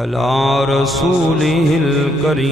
अला रसूल करी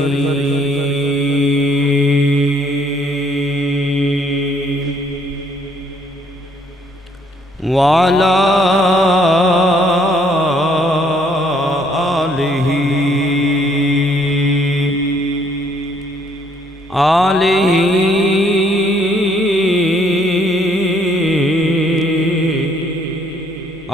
वाला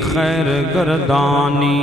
खैर गर्दानी,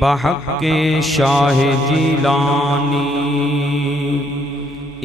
बहक के शाह जीलानी।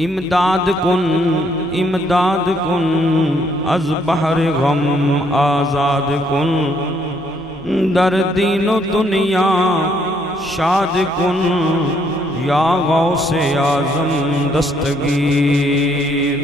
इमदाद कुन इमदाद कुन, अज बहर गम आज़ाद कुन। दर दीनो दुनिया, शाद कन, या गौ से आज़म दस्तगीर।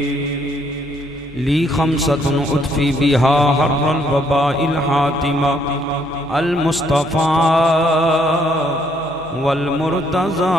ली खमसतन उतफ़ी बिहा हर्रल वबा हातिमा। अलमुस्तफ़ा वलमरतज़ा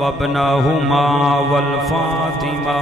वबना हुमा वलफ़ातिमा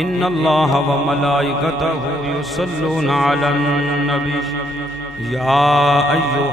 इन अल्लाह व मलाइकत नबी। या अयो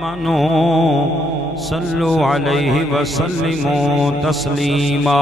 मनो सल्लु अलैहि वसल्लिमो तस्लीमा।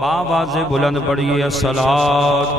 बाबाज बुलंद पढ़िए सलात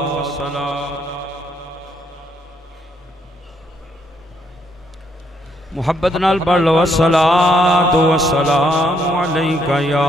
मोहब्बत नाल पढ़ लो सलात वसलाम अलैका या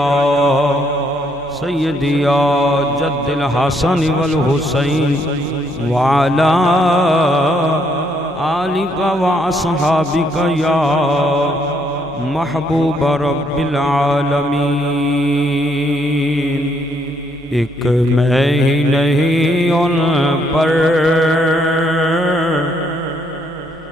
सैयदी जद्दिल हसन वल हुसैन वाला आलिका व असहाबिका या महबूब रब्बिल आलमीन। एक मैं ही नहीं उन पर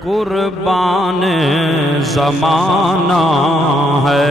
कुर्बान जमाना है।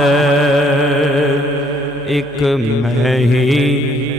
एक मैं ही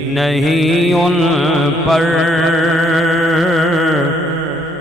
नहीं उन पर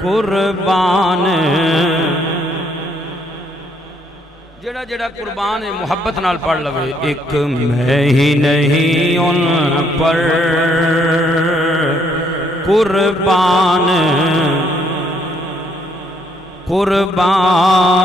कुर्बान जड़ा कुर्बान है मुहब्बत नाल पढ़ लवे, एक मैं ही नहीं उन पर। कुर्बान कुर्बान।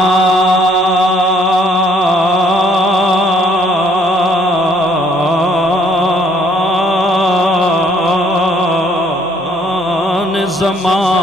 जमा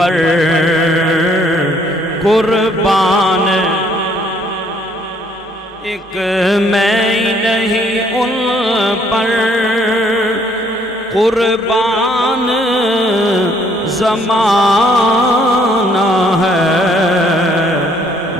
पर कुर्बान। एक मैं नहीं, उन पर कुर्बान जमाना है।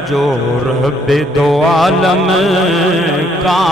जो रब दो आलम का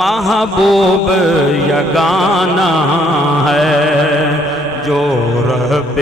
महबूब यगाना है। जो रब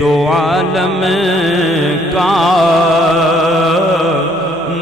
दो आलम का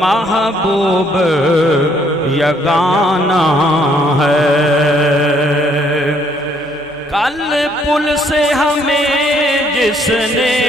महबूब यगाना है। कल पुल से हमें जिसने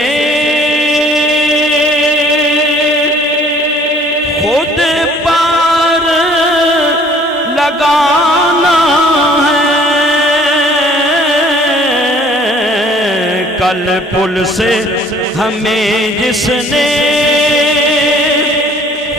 पुल से हमें जिसने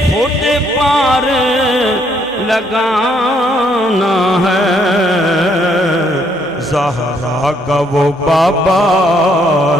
खुद पार लगाना है। जहरा का वो बाबा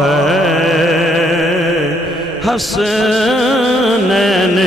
है। हसनैन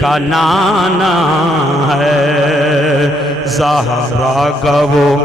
का नाना है। जहरा का वो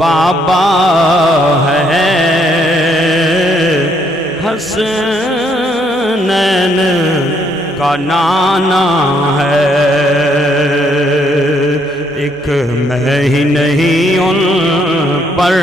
बाबा है। हसनैन का नाना है। एक मैं ही नहीं उन पर।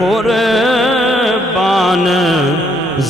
कुर्बान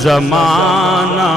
जमाना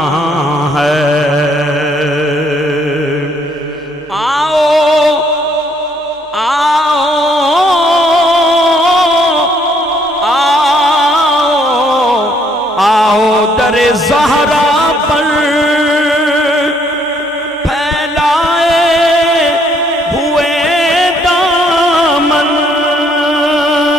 है।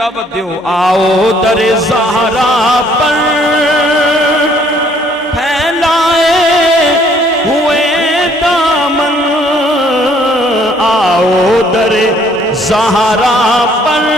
दावत दो आओ दर सहारा पर। फैलाए हुए दामन, आओ दर सहारा पर।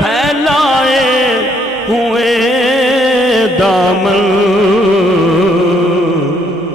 फैलाए हुए दम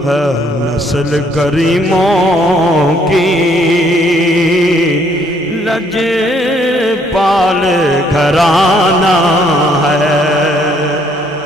है नस्ल करीमों की। लजे घराना है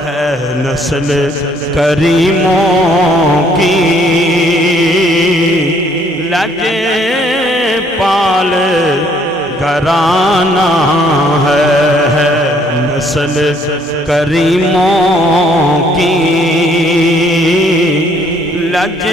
है नस्ल करीमों की। लज पाल घराना है, नस्ल करीमों की। लज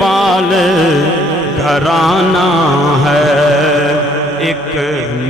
पाल घराना है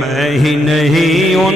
मैं ही नहीं उन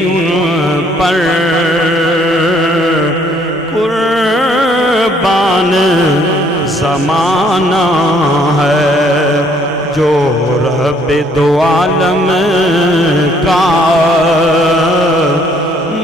पर। कुर्बान जमाना है जो रब दो आलम का।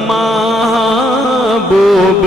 महबूब।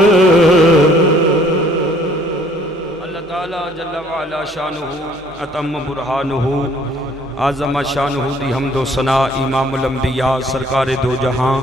अल्लाह ताला जल्ला वाला शानुहु, अतम बुरहानुहु। आज़म शानुहु दी हमदो सना इमामुल अंबिया, सरकार दो जहाँ।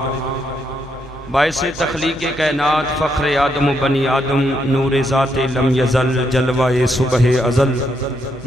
बायस तख्लीक कैनात फ़ख्र आदम, बनी आदम, नूर ज़ात लम यज़ल जलवा सुबह अज़ल।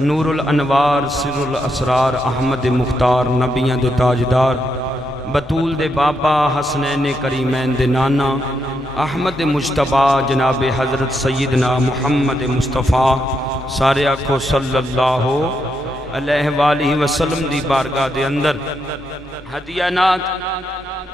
नूरुल अनवार, सिरुल असरार, अहमद मुख्तार, नबियाँ दे ताजदार। बतूल दे बाबा, हसनैन करीमैन दे नाना। अहमद मुशतबा, जनाब हज़रत सैदना मुहम्मद मुस्तफ़ा। सारे आखो सल्लल्लाहु अलैहि वसल्लम दी बारगाह दे अंदर। हदियानात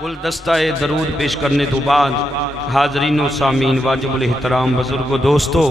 गुलदस्ता दरूद पेश करने तो बाद हाजरीन सामीन, वाजिबुल एहतराम, बुजुर्गो दोस्तों,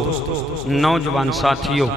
नौजवान साथियों,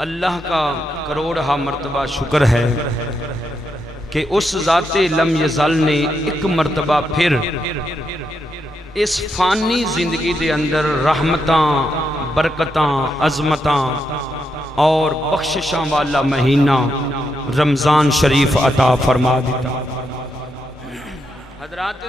अल्लाह का करोड़ हा मरतबा शुक्र है कि उस ज़ाते लम यजल ने एक मरतबा फिर इस फानी ज़िंदगी के अंदर रहमत, बरकत, अजमत और बख्शिशा वाला महीना रमज़ान शरीफ अता फरमा दिता। हजरात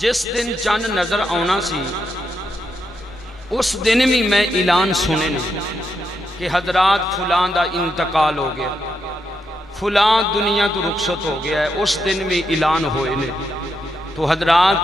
जिस दिन चंद नज़र आना सी, उस दिन भी मैं ऐलान सुने कि हजरात फुलां का इंतकाल हो गया। फुलां दुनिया तो रुखसत हो गया है, उस दिन भी ऐलान होए ने। तो हजरात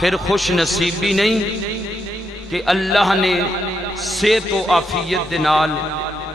फिर खुश नसीबी नहीं कि अल्लाह ने सेहत व आफियत के नाल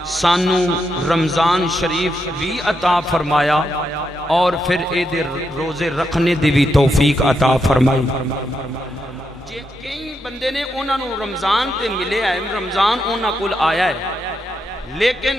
सानू रमज़ान शरीफ भी अता फरमाया और फिर ए रोज़े रखने की भी तौफीक अता फरमाई। जे कई बंदे ने उन्होंने रमज़ान ते मिले है रमज़ान उन्होंने को आया है, लेकिन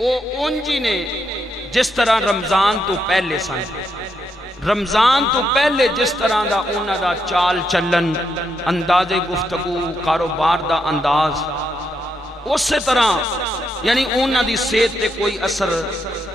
वो उंजी ने जिस तरह रमज़ान तो पहले सन। रमज़ान तो पहले जिस तरह का उन्होंने चाल चलन, अंदाजे गुफ्तगु, कारोबार का अंदाज उस तरह, यानी उन्होंने सेहत पर कोई असर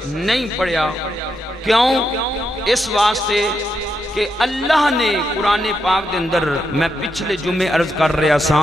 नहीं पड़िया। क्यों? इस वास्ते कि अल्लाह ने कुरान पाक के अंदर मैं पिछले जुमे अर्ज़ कर रहा सा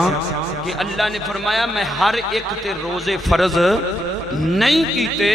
कि अल्लाह ने फरमाया, मैं हर एक रोज़े फ़र्ज़ नहीं कीते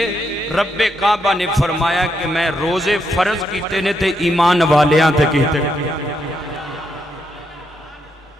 रब्बे काबा ने फरमाया कि मैं रोज़े फ़र्ज़ किते ने ते ईमान वालियाँ ते कीते।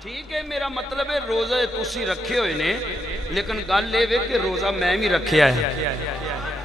ठीक है, मेरा मतलब है रोज़े तुसी रखे हुए ने, लेकिन गल ये कि रोजा मैं भी रखा है।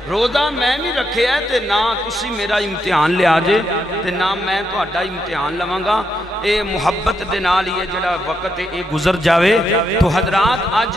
रोजा मैं भी रखे है तो ना तुसी मेरा इम्तिहान लिया जे, ते ना मैं थोड़ा इम्तिहान लवांगा। ये मुहब्बत के नाल है जरा वक्त ये गुजर जाए तो हजरात अज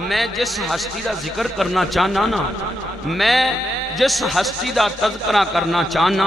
मैं जिस हस्ती का ज़िक्र करना चाहना ना मैं जिस हस्ती का तस्करा करना चाहना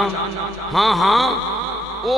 हाँ हाँ वो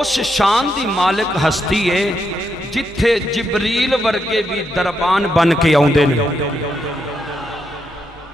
उस शान की मालिक हस्ती है जिथे जबरील वर्गे भी दरबान बन के आते हैं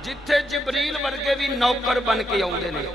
जिथे जबरील वर्गे भी नौकर बन के आते हैं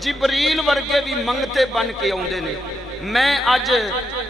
जबरील वर्गे भी मंगते बन के आते हैं मैं अज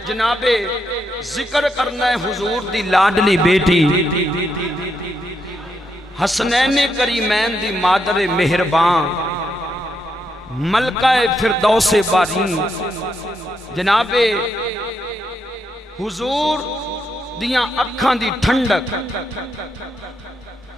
जनाबे ज़िक्र करना है हुजूर दी लाडली बेटी। हसनैन करीमैन दी मादर मेहरबान। मलका फिरदौसे बारी जनाबे, हुजूर दिया अखा दी ठंडक।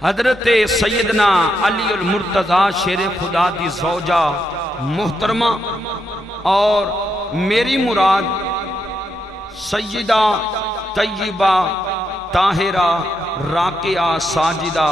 हज़रत सैदना अली उल मुर्तजा शेर खुदा दी सौजा मोहतरमा। और मेरी मुराद सैदा तय्यबा ताहिरा राकिया साजिदा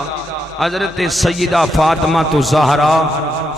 हज़रत सईदा फातमा तो जहरा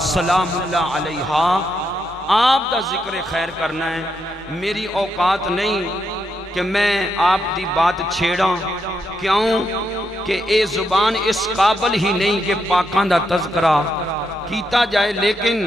सलाम आप का ज़िक्र खैर करना है। मेरी औकात नहीं कि मैं आप की बात छेड़ा। क्यों कि ये ज़ुबान इस काबल ही नहीं कि पाकों का तस्करा किया जाए, लेकिन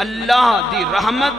अल्लाह की रहमत,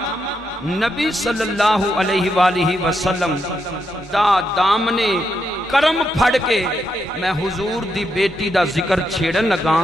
नबी सल्लल्लाहु अलैहि वसल्लम दा दामने करम फड़ के मैं हुजूर दी बेटी का ज़िक्र छेड़न लगा।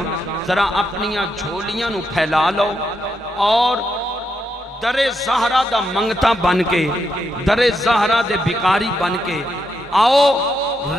जरा अपन झोलियाँ फैला लो और दरे जहरा का मंगता बन के, दरे जहरा दे बिकारी बन के आओ,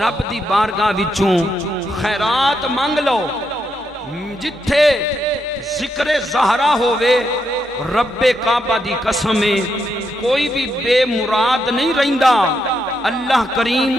रब की बारगाह विचों खैरात मंग लो जिथे ज़िक्र जहरा होवे, रब्बे काबा दी कसम, कोई भी बेमुराद नहीं रहिंदा। अल्लाह करीम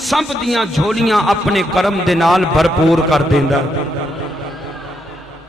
सब दिया झोलियाँ अपने कर्म के नाल भरपूर कर देंदा।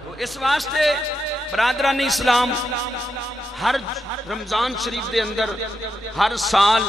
तो इस वास्ते बरादरा ने इस्लाम, हर रमज़ान शरीफ के अंदर, हर साल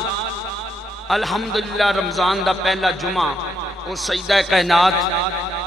अलहमदुल्ला रमज़ान का पहला जुमा वो सईदा कैनात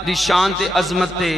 की शान ते अजमत ते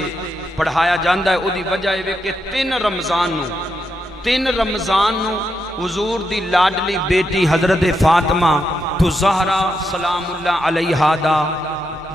पढ़ाया जाता है। वजह यह कि तीन रमज़ान तीन रमज़ान हजूर की लाडली बेटी हज़रत फातमा तो जहरा सलामुल्ला अलैहा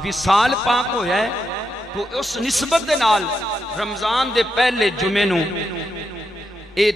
विसाल पाक होया तो उस निस्बत के रमज़ान के पहले जुमे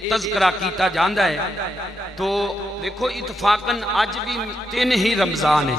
तस्करा किया जाता है। तो देखो इतफाकन अज भी तीन ही रमज़ान है।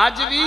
अज भी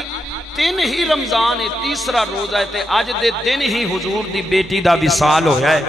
तीन ही रमज़ान है, तीसरा रोजा है अज के दिन ही हजूर की बेटी का विसाल होया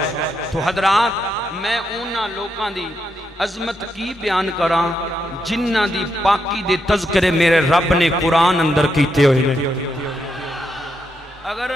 तो हजरात, मैं उन्होंने की अजमत की बयान करा, जिन्हों की पाकी के तस्करे मेरे रब ने कुरान अंदर किए हुए अगर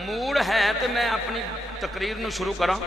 मूड है तो मैं अपनी तकरीर शुरू करा।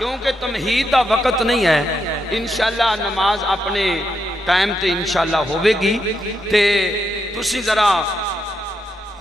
क्योंकि तमहीद का वक़्त नहीं है। इनशाला नमाज़ अपने टाइम तो इनशाला होगी तो ज़रा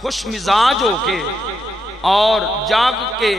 खुश मिजाज हो के और जाग के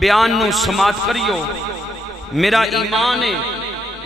बयान समाप्त करियो। मेरा ईमान है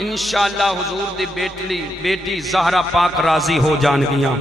इनशाला हजूर दी बेटली, बेटी जहरा पाक राज़ी हो जान गिया।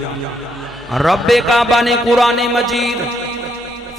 रबे काबा ने कुरान मजीद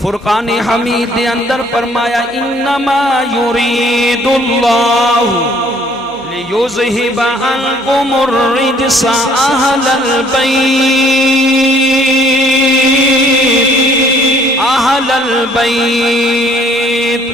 फुरकान हमीद के अंदर फरमाया इन्नमा अहलल बैत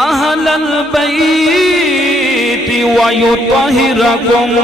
अहलल बैत वयुतहिरकुम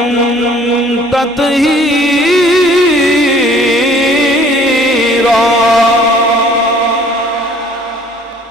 ततहीरा।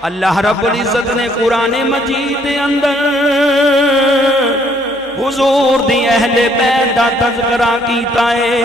अल्लाह रब्बुल इज़्ज़त ने कुरान मजीद अंदर हुजूर दी अहले बैत दा तज़करा कीता है,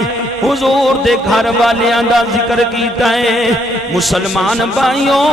हुजूर दे घर वालियाँ दा ज़िक्र कीता है। मुसलमान भाइयों,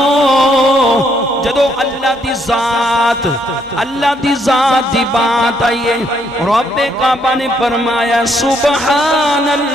जदों अल्लाह दी जात, अल्लाह दी जात दी बात आई है, रब्बे काबा ने फरमाया, सुबहानल्लज़ी।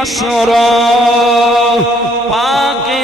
असरा पाके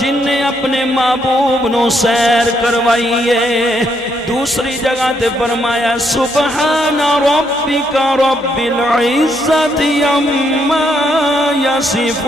जिन्हें अपने महबूब नो सैर करवाई है दूसरी जगह ते फरमाया, सुबहान रब्बिका रब्बिल इज्जति अम्मा यसिफून।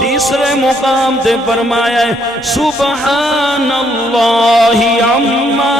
तीसरे मुकाम ते फरमाया सुबहान अल्लाहि अम्मा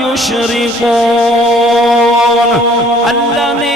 युशरिकून। अल्लाह ने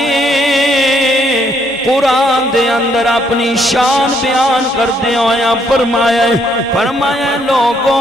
अंदर अपनी शान बयान करते होया फरमाया फरमाया, लोगो,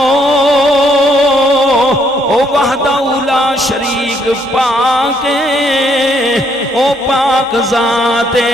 ओ वहदा उला शरीक पाके, ओ पाक जाते,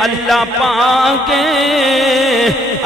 अल्लाह पाके,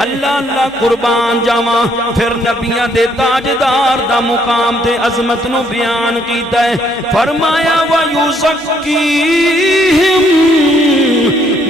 अल्लाह अल्लाह कुर्बान जावा। फिर नबिया दे ताजदार दा मुकाम ते अजमत नु बयान कीता है। फरमाया वायु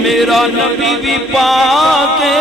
मेरा नबी भी पाके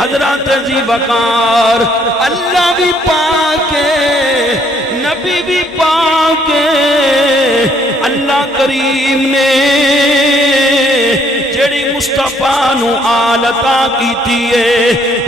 हज़रत जी बकार, अल्लाह भी पाके नबी भी पाके अल्लाह करीम ने मुस्तफ़ा नु आलता है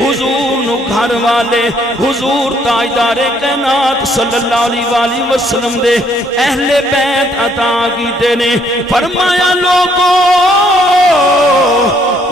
हुजूर नु घर वाले, हुजूर ताजदारे कैनात सल्लल्लाहु अलैहि वसल्लम दे, अहले बैत अता कीते ने फरमाया, लोगो,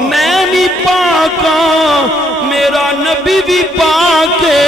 मैं भी पाका मेरा नबी भी पाके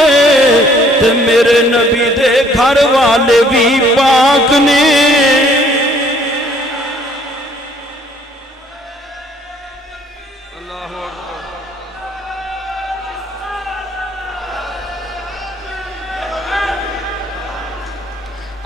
ते मेरे नबी दे घर वाले भी पाक ने।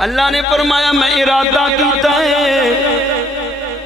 अल्लाह ने फरमाया, मैं इरादा कीता है।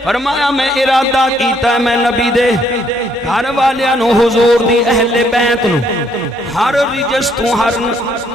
फरमाया, मैं इरादा है, मैं नबी दे, घर वालियाँ हुजूर दी अहले बैत नु, हर रिजस तू, हर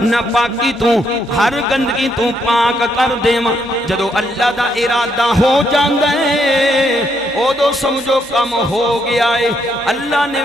नापाकी तू, हर गंदगी तू पाक कर देवा। जदों अल्लाह दा इरादा हो जांदा है उदो समझो कम हो गया है। अल्लाह ने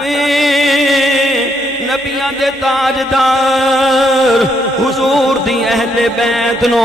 नबिया दे ताजदार, हुजूर दी अहले बैत नो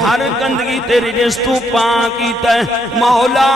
हर गंदगी तेरी जिस तू पा कीता मौला,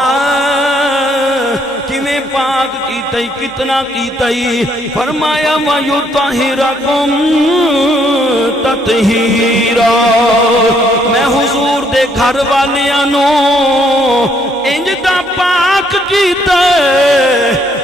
किवें पाक कीता कितना कीता फरमाया, वायु ततहीरा। मैं हुजूर दे घर वालियाँ इंज दा पाक कीता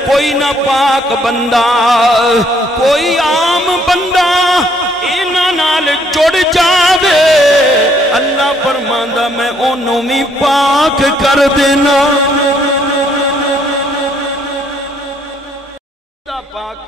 कोई ना पाक बंदा, कोई आम बंदा इन्हां जुड़ जावे। अल्लाह फरमांदा, मैं ओनू भी पाक कर देना। पाक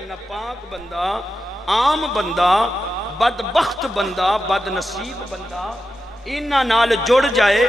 नापाक बंदा, आम बंदा, बदबख्त बंदा, बदनसीब बंदा इन्हां जुड़ जाए,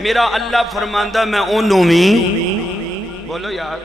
मेरा अल्लाह फरमांदा, मैं ओनू भी बोलो यार,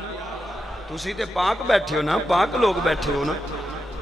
तुसी ते पाक बैठे हो ना, पाक लोग बैठे हो ना?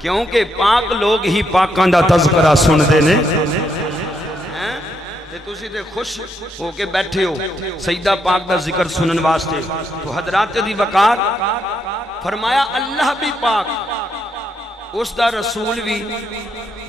क्योंकि पाक लोग ही पाकां दा तज़करा सुनते हो? के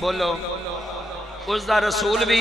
बोलो उस दा रसूल भी।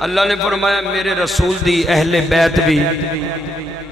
अल्लाह ने फरमाया, मेरे रसूल दी अहले बैत भी,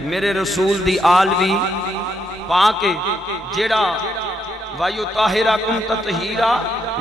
मेरे रसूल दी आल भी, पाके जेड़ा वायु ताहिरा कुम ततहीरा,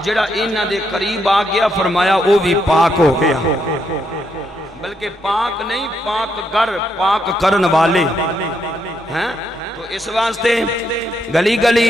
जेड़ा इन्हां दे करीब आ गया, फरमाया वो भी पाक हो गया। बल्कि पाक नहीं, पाक कर पाक करन वाले। हैं? तो इस वास्ते गली गली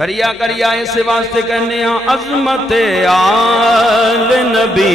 करिया करिया इस वास्ते कहने अजमत आल नबी।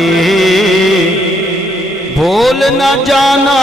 भूल न जाना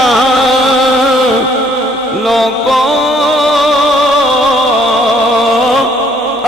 लोगों,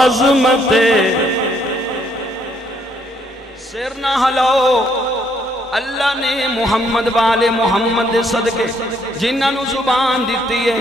अजमत। सिर ना हलाओ। अल्लाह ने मुहम्मद वाले मुहम्मद सदके, जिन्होंने ज़ुबान दी है,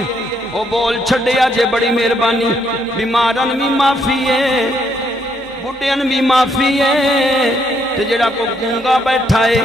वो बोल छड़िया जे बड़ी मेहरबानी, बीमारन भी माफ़ी है बुढ़ियन भी माफ़ी है, ते जेड़ा को गूँगा बैठा है,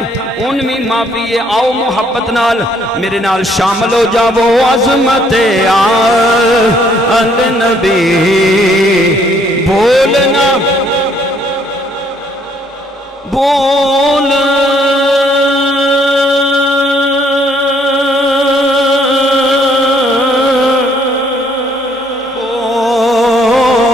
उन भी माफ़ी है, आओ मोहब्बत नाल, मेरे नाल शामिल हो जावो अजमत आ नबी, बोलना बोल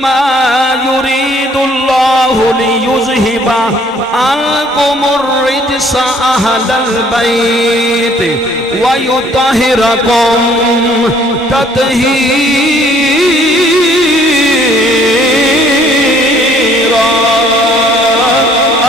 इन्नमा युरीदुल्लाहु लियुज़हिबा अन्कुमुर रिज्स अहलल बैत व युतहिरकुम तत्हीरा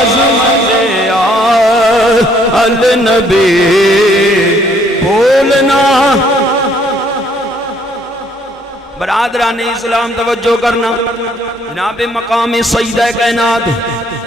अज़मत अल नबी बरादरान इस्लाम तवज्जो करना। जनाब मकाम सईद कैनात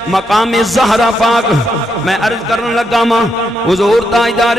मकाम जहरा पाक। मैं अर्ज़ करने लगा माँ, हजूर ताजदार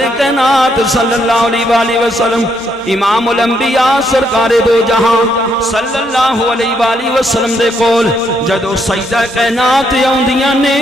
अलैहि वसल्लम इमाम उलंबिया सरकार दो जहाँ। सल्लल्लाहु अलैहि वसल्लम दे कोल, जदों सईदा कैनात आउंदियाँ ने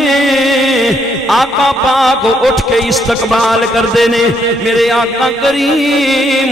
आका पाक उठ के इस्तकबाल करते ने। मेरे आका करीम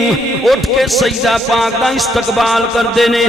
उठ के सईदा पाक का इस्तकबाल करते ने।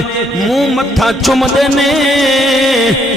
मुँह मत्था चुमते ने।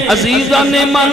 अजीजा ने मन,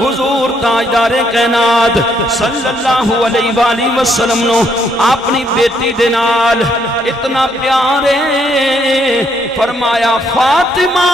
हुजूर ताजदार कैनात, सल्लल्लाहु अलैहि वाली वसल्लम नो अपनी बेटी दे नाल इतना प्यार है। फरमाया, फातिमा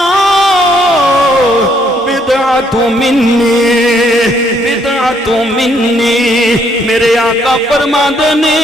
बिदअतु मिन्नी तू मिन्नी, मेरे आका फरमाते ने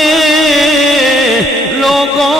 लोगों,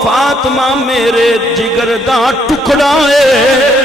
फातिमा मेरे जिगर का टुकड़ा है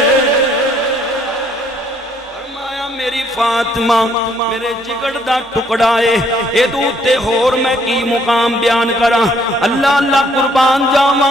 फातिमा, मेरे जिगड़ दा टुकड़ा है। एदू उत्ते होर मैं की मुकाम बयान करा? अल्लाह अल्लाह कुर्बान जावा।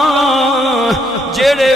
जेड़े,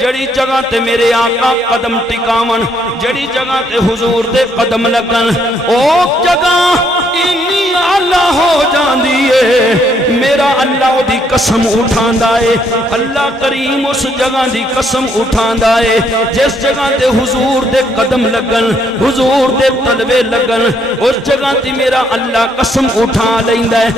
जड़ी जगह ते मेरे आका कदम टिकावन, जड़ी जगह ते हुजूर दे कदम लगन ओ जगह इन्नी आला हो जांदी है। मेरा अल्लाह दी कसम उठांदा है। अल्लाह करीम उस जगह दी कसम उठांदा है, जिस जगह ते हुजूर दे कदम लगन, हुजूर दे तलवे लगन, उस जगह ते मेरा अल्लाह कसम उठा लेंदा है।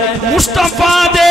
मुस्तफ़ा दे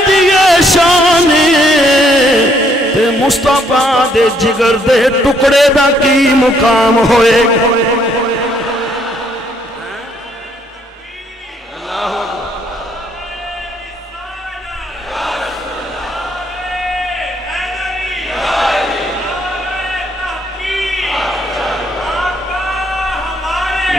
दी शान मुस्तफ़ा दे जिगर दे टुकड़े दा की मुकाम होएगा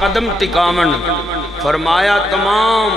कदम टिकावन। फरमाया, तमाम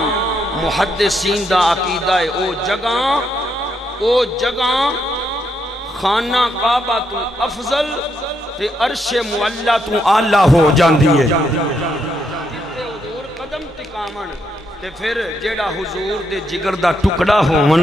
मुहदसीन का अकीदा है, ओ जगह ओ जगह, खाना काबा तू अफजल ते अरशे मुअल्ला तू आला हो जाती है। कदम टिकावन, ते फिर जेड़ा हुजूर दे जिगर दा टुकड़ा होवन,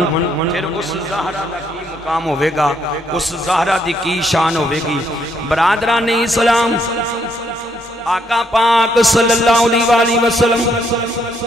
फिर उस ज़हरा दा की मुकाम होवेगा, उस ज़हरा दी की शान होवेगी। बरादरा ने इस्लाम आका पाक सल्लल्लाहु अलैहि वसल्लम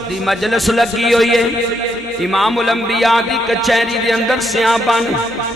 दी मजलिस लगी हुई है। इमाम उलंबिया दी कचहरी दे अंदर सियाबन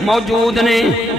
मौजूद ने।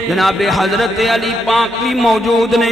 जनाब हज़रत अली पाक भी मौजूद ने।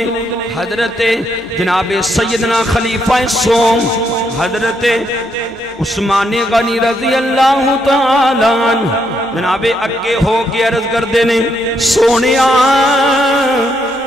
हज़रत जनाब सैदना खलीफा सोम। हज़रत उस्मान गनी रज़ी अल्लाह जनाबे अगे हो के अर्ज़ करते ने सोने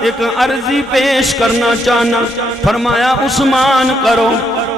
एक अर्जी पेश करना चाहना। फरमाया उस्मान करो।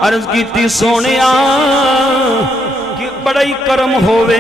अर्ज़ की सोने बड़ा ही करम होवे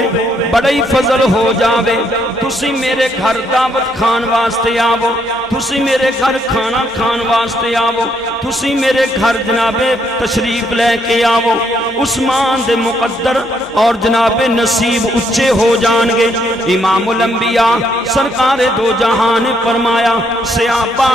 बड़ा ही फजल हो जावे। तुसी मेरे घर दावत खान वास्ते आवो, तुसी मेरे घर खाना खान वास्ते आवो, तुसी मेरे घर जनाबे तशरीफ़ लेके आवो। उस्मान दे मुकद्दर और जनाबे नसीब उच्चे हो जाएँगे इमाम लंबिया सरकार दो जहाँ ने फरमाया, सियापा,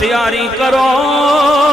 तैयारी करो।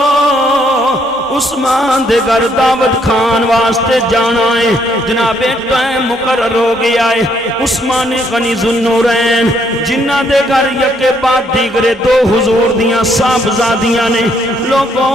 उस्मान दे घर दावत खान वास्ते जाना है। जनाबे टाइम मुकर हो गया है। उस्मान गनी जुन्नूरैन जिन्ना दे घर यके बाद दीगरे दो हुजूर दियाँ साहबजादियाँ ने। लोगों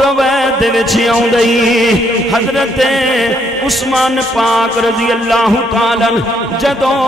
रवैत हज़रत उस्मान पाक रज़ी अल्लाह तालन जदों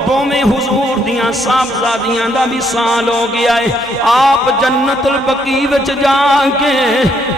दोवें हुजूर दिया साहबजादियाँ दा भी साल हो गया है, आप जन्नतुल बकी विच जाके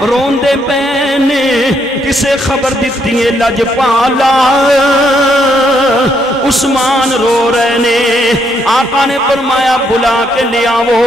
रोंदे पे ने किसे खबर दी है लजपाला? उस्मान रो रहे ने। आका ने फरमाया, बुला के ले वो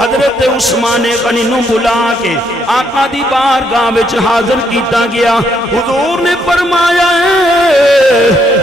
हज़रत उस्मान ने गनी बुला के आका दी बारगाह विच हाजिर किया गया। हजूर ने फरमाया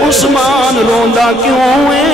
उस्मान रोंदा क्यों है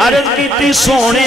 अर्ज़ की सोने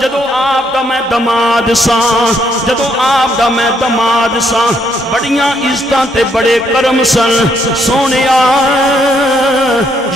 जदों आप दा मैं दमाद सा, जदों आप दा मैं दमाद सा, बड़िया इज़्ज़त बड़े करम सन। सोने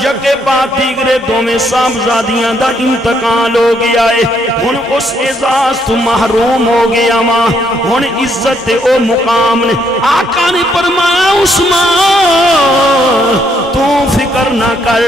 यके बाद दीगरे दोवें साहबजादियाँ दा इंतकाल हो गया है हुन उस एजाज तो महरूम हो गया वा हुन इज़्ज़त ओ मुकाम ने। आका ने फरमाया, उस्मान तू फ़िक्र ना कर।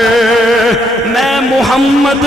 मैं मुहम्मद,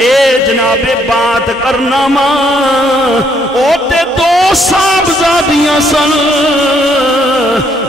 ए जनाबे, बात करना मा। दो साहबजादियाँ सन।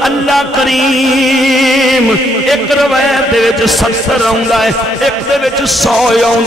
अल्लाह करीम, एक रवायत सत्तर है, एक सौ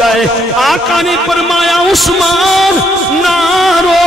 है। आका ने फरमाया, उस्मान, ना रो।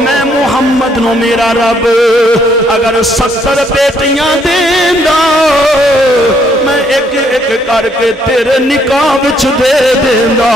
मैं मुहम्मद नो मेरा रब, अगर सत्तर बेटियाँ देंदा, मैं एक एक करके तेरे निकाह दे देंदा।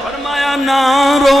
फरमाया ना रो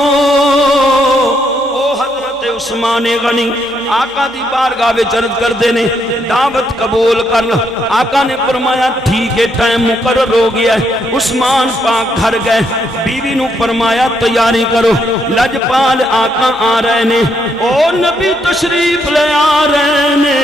उस्मान गनी आका दी बारगाह में अर्ज़ करते ने, दावत कबूल कर आका ने फरमाया, ठीक है, टाइम मुकर हो गया उस्मान पाक घर गए। बीवी नु फरमाया, तैयारी करो। लजपाल आका आ रहे ने। ओ नबी तशरीफ़ ले आ रहे ने।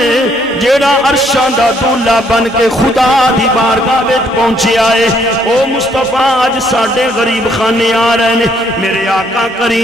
जेड़ा अरशा दा दूल्हा बन के खुदा दी बारगाह में पहुँचे आए ओ मुस्तफ़ा अज साडे गरीब खाने आ रहे ने। मेरे आका करीम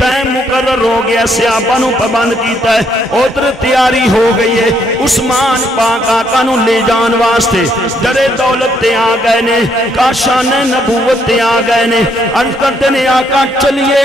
टाइम मुकर हो गया सियाबा पाबंद किया है। उधर तैयारी हो गई है। उस्मान पाक आका ले जान वास्ते जड़े दौलत ते आ गए ने काशान नबूवत ते आ गए ने। अंकत ने आका, चलिए।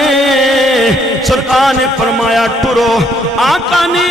सरकार ने फरमाया, टुरो। आका ने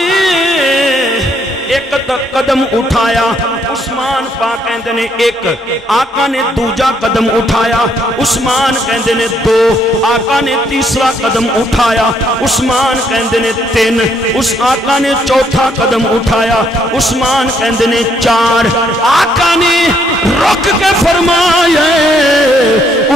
एक कदम उठाया। उस्मान पा कहते ने एक, आका ने दूजा कदम उठाया। उस्मान कहते ने दो, आका ने तीसरा कदम उठाया। उस्मान कहते ने तीन, उस आका ने चौथा कदम उठाया। उस्मान कहते ने चार, आका ने रुक के फरमाया,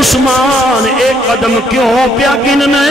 उस्मान, एक कदम क्यों प्या गिनने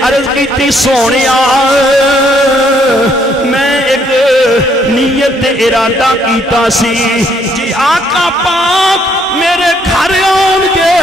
अर्ज़ की सोने मैं एक नीयत इरादा किया आका पाक मेरे घर आउणगे।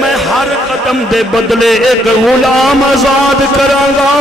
मैं हर कदम के बदले एक गुलाम आज़ाद करांगा।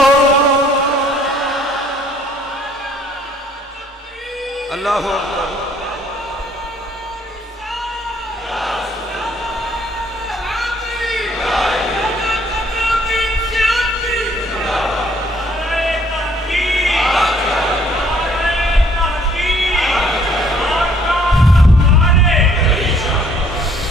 अल्लाह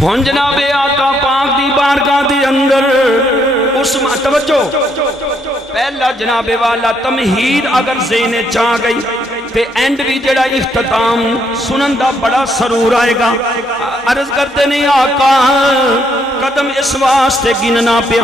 हूँ जनाबे आका पाक दी बारगाह के अंदर उस तवज्जो पहला जनाबे वाला तमहीर अगर जेने चा गई ते एंड भी जड़ा इख्ताम सुनन का बड़ा सरूर आएगा। अर्ज़ करते नहीं आका। कदम इस वास्ते गिनना पे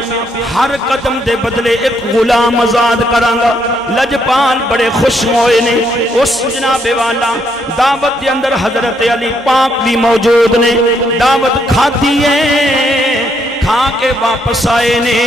हर कदम के बदले एक गुलाम आज़ाद करांगा। लजपाल बड़े खुश होए ने। उस जनाबे वाला दावत के अंदर हज़रत अली पाक भी मौजूद ने। दावत खाती है। खा के वापस आए ने।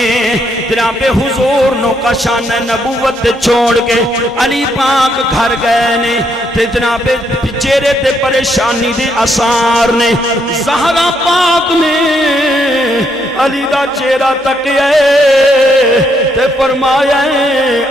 जनाबे हुजूर नो कशान नबूवत छोड़ के अली पाक घर गए ने। ते जनाबे चेहरे ते परेशानी दे आसार ने। जहरा पाक ने अली का चेहरा तकिया ते फरमाया,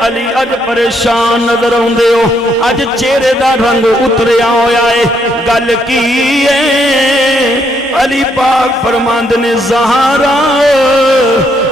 अली, अज परेशान नज़र आते हो। अज चेहरे का रंग उतरिया होया है। गल की है? अली पाक फरमांद ने, जहारा,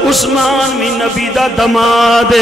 उस्मान भी नबी का दमाद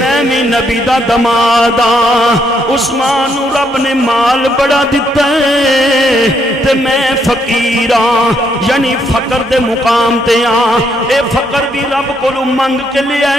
मैं भी नबी का दमाद हाँ उस्मान रब ने माल बड़ा दिता है, ते मैं फकीर हाँ यानी फकर दे मुकाम ते हाँ ये फकर भी रब को मंग के लिया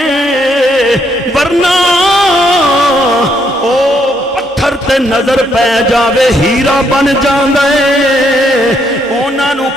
वरना ओ पत्थर ते नज़र पै जावे, हीरा बन जाता है।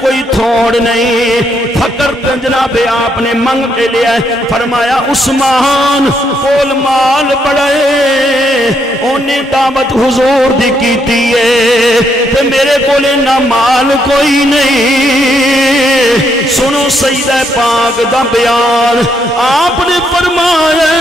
कोई थोड़ नहीं। फकर जनाबे आपने मंग के लिया फरमाया, उस्मान कोल माल बड़े। उन्हें दावत हुजूर दी की है मेरे को माल कोई नहीं। सुनो सही पाक दा बयान, आपने फरमाया,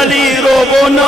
अली रोबो नु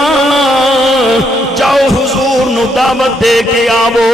दावत दे के आवो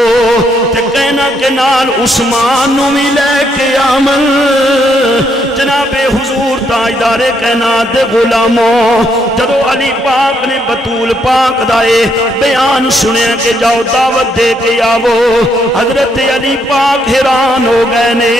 ते कहना के नाल उस्मान नु भी लेके आमन जनाबे हुजूर ताजदारे कहनात दे गुलामों, जदों अली पाक ने बतूल पाक दाए बयान सुनया के जाओ दावत दे के आवो, हज़रत अली पाक हैरान हो गए ने।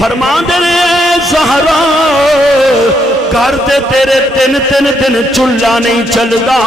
फरमा दे जहरा, घर ते तेरे तीन तीन दिन चूल्हा नहीं चलता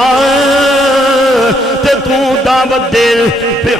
ते दावत दे।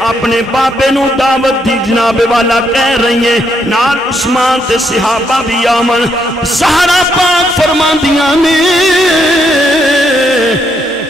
अपने बाबे नु दावत दी, जनाबे वाला कह रही है ना उस्मान ते सिहाबा भी आमन। सहारा पाक फरमांदियाँ ने।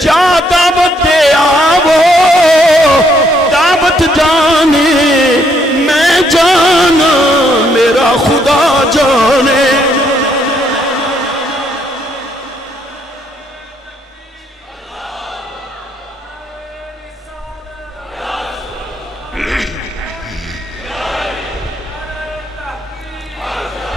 जा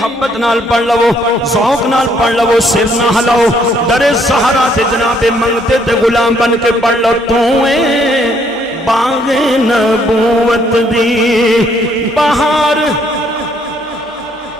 मुहब्बत पढ़ लवो, शौक नाल पढ़ लवो, सिर ना हलाओ। दरे सहारा ते जनाबे मंगते ते गुलाम बन के पढ़ लो। तू बाग नबूवत दी। बहार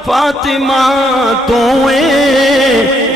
फातिमा तू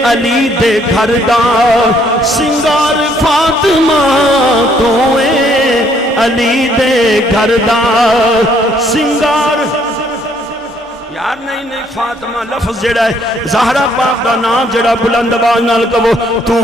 अली दे घर दा। सिंगार फातिमा तू अली दे घर दा। सिंगार नहीं नहीं, फातिमा, लफ्ज जेड़ा है, जहरा पाक का नाम जेड़ा बुलंद आवाज़ नाल कहो तू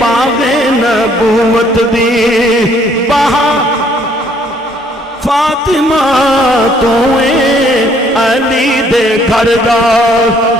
बागे नबूवत दी बहा फातिमा, तू अली दे घर दा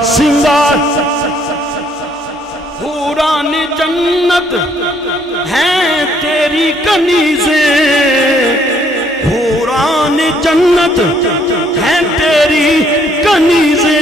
सिंगार पूरान जन्नत है तेरी कनीजे पूरान जन्नत है कनीजे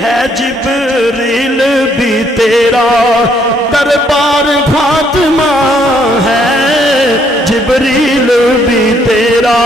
है जिब जिबरील भी तेरा। दरबार फातिमा है जिब जिबरील भी तेरा।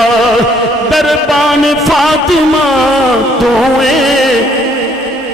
दरबान फातिमा तू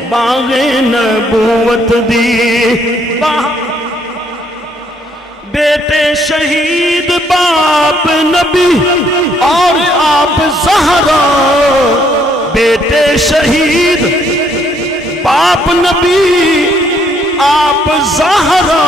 बागे नबूवत दी। बेटे शहीद बाप नबी और आप बेटे शहीद बाप नबी, आप जहरा।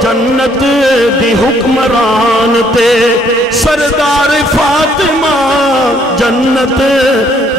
जन्नत दी हुक्मरान ते सरदार फातिमा। जन्नत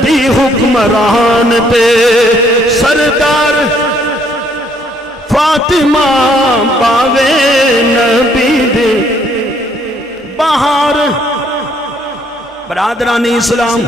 दी हुक्मरान ते सरदार फातिमा। पावे नबी दे बाहर बरादरानी इस्लाम।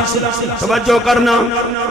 तवज्जो करना।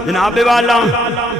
जनाब वाला,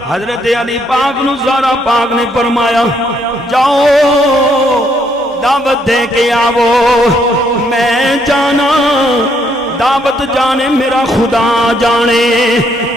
हज़रत अली पाक नु जारा पाक ने फरमाया, जाओ, दावत दे के आवो मैं जाना, दावत जाने मेरा खुदा जाने।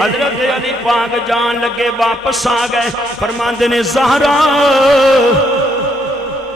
हज़रत अली पाक जान लगे, वापस आ गए। फरमाते ने, जहरा,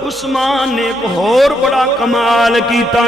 उस्मान ने एक होर बड़ा कमाल किया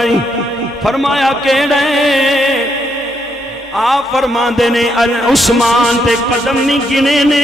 फरमाया, केड़े? आ फरमाते ने उस्मान ते कदम नहीं गिने ने,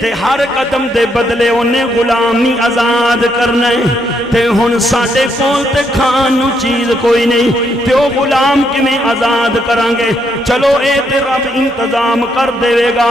ते हर कदम दे बदले उन्हें गुलामी आज़ाद करना है। ते हुन साडे कोल ते खान नु चीज़ कोई नहीं, ते ओ गुलाम किवें आज़ाद करांगे? चलो ए ते रब इंतज़ाम कर देवेगा।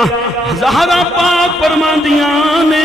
जहरा पाक फरमांदियाँ ने,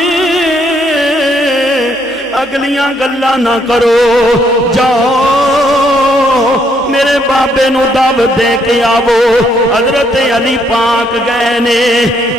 अगलियाँ गल्ला ना करो, जाओ बाबे दावत दे के आवो। हज़रत अली पाक गए ने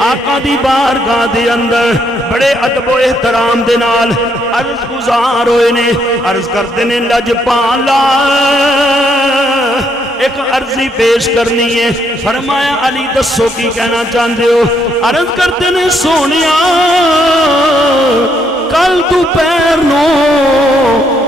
आका दी बारगाह दे अंदर बड़े अदबो एहतराम दे नाल अर्ज़ गुजार होए ने। अर्ज़ करते ने लजपाला एक अर्जी पेश करनी है। फरमाया, अली दसो की कहना चाहते हो? अर्ज़ करते ने सोने कल दोपहर नो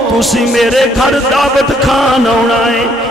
तुसी मेरे घर दावत खान आना है।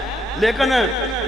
लेकिन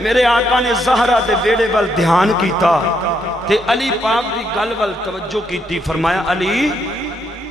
मेरे आका ने जहरा के वेड़े वाल ध्यान किया अली पाक की गल वाल तवज्जो की फरमाया, अली,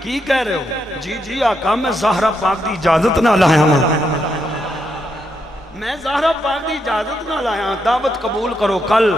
की कह रहे हो? जी जी, आका, मैं जहरा पाक की इजाज़त ना लाया वहाँ मैं जहरा पाक की इजाज़त ना लाया दावत कबूल करो, कल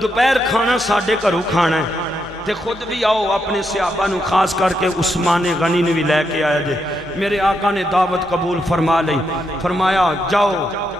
दोपहर खाना साढ़े घरों खाना है। ते खुद भी आओ, अपने सियाबा खास करके उस्माने गनी ने भी लैके आया जे। मेरे आका ने दावत कबूल फरमा ली। फरमाया, जाओ,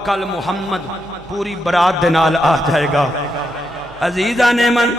कल मुहम्मद पूरी बरात दे नाल आ जाएगा। अजीजा ने मन,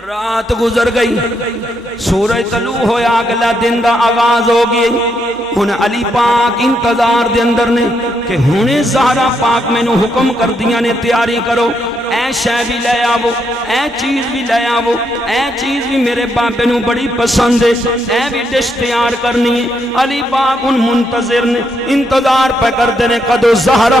रात गुजर गई। सूरज तलू होया, अगला दिन का आगाज़ हो गई हूँ अली पाक इंतज़ार दे अंदर ने कि हुने जहरा पाक मैनू हुक्म कर दिया ने, तैयारी करो। ए शह भी लै आवो ए चीज़ भी लै आवो ए चीज़ भी मेरे बाबे नु बड़ी पसंद है ए भी डिश तैयार करनी है अली पाक हुन मुंतजिर ने। इंतज़ार पे करते ने कदो जहरा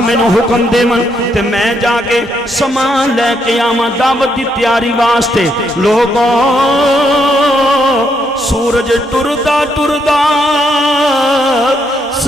मैनू हुक्म देवन। ते मैं जाके समान लैके आवा दावत की तैयारी वास्ते। लोगों, सूरज टुरदा टुरदा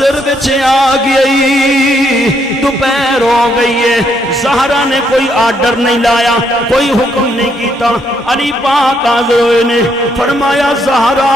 सिर बिच आ गई। दोपहर हो गई है। जहरा ने कोई आर्डर नहीं लाया, कोई हुक्म नहीं किया अली पाक हाजिर ने फरमाया, जहरा,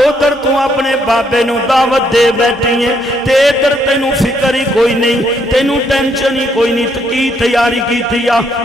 उधर तू अपने बाबे दावत दे बैठी है। ते इधर तेन फ़िक्र ही कोई नहीं, तेन टेंशन ही कोई नहीं। की तैयारी की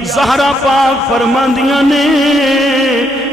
जहरा पाक फरमांदिया ने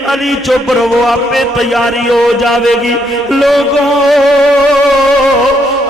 अली चुप रहो, आपे तैयारी हो जाएगी लोगों,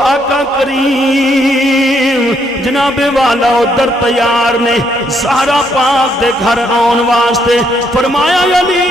आका करीम, जनाबे वाला उधर तैयार ने सारा पाक दे घर आने वास्ते फरमाया, अली,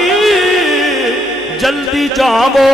जल्दी जावो,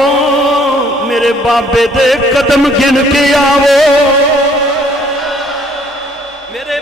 मेरे बाबे दे कदम गिन के आवो।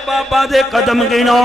बाबा दे कदम गिनो।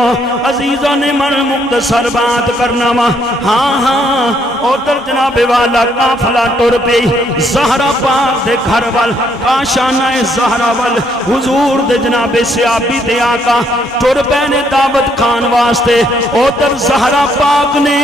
अजीजा ने मन मुख्तसर बात करना वा। हाँ हाँ उधर जनाबे वाला काफला टुर पे। जहरा पाक दे घर वाल, काशाना है जहरा वाल, हुजूर दे जनाबे सियाबी दे आका। टुर पे ने दावत खान वास्ते उधर जहरा पाक ने।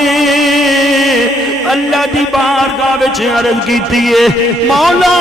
अल्लाह की बारगाह अर्ज़ की मौला,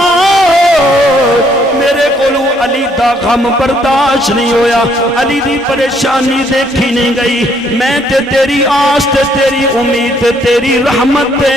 मेरे को अली का गम बर्दाश्त नहीं होया। अली की परेशानी देखी नहीं गई। मैं ते तेरी आस ते तेरी उम्मीद ते तेरी रहमत ते,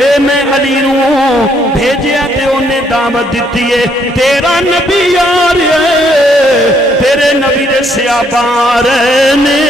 ए, मैं अली भेजिया ते उन्हें दावत दी है। तेरा नबी यार तेरे नबी दे सियाबार ने।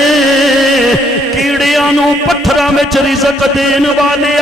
में रिजक देन वाले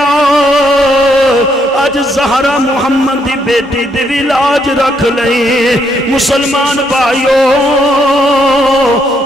अज जहरा मुहम्मद की बेटी दी लाज रख ली मुसलमान भाइयों,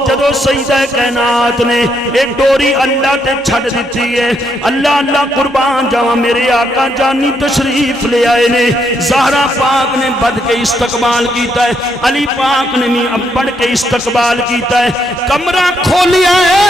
जदों सईदा कैनात ने एक डोरी अल्लाह ते छड़ दी है, अल्लाह अल्लाह कुर्बान जावा, मेरे आका जानी तशरीफ़ ले आए ने। जहरा पाक ने बद के इस्तकबाल किया है, अली पाक ने भी बढ़ के इस्तकबाल किया है। कमरा खोलिया है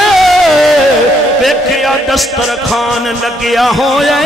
वेख्या दस्तरखान लग्या होया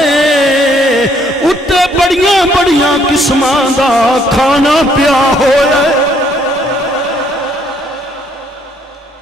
उत्ते बड़िया बड़िया किस्म का खाना पिया होया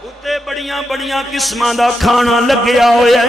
उत्ते बड़िया बड़िया किस्म का खाना लग्या होया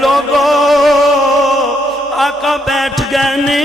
लोगो, आका बैठ गए ने।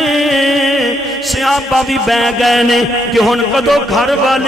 सियापा भी बह गए ने कि हम कदों घर वाल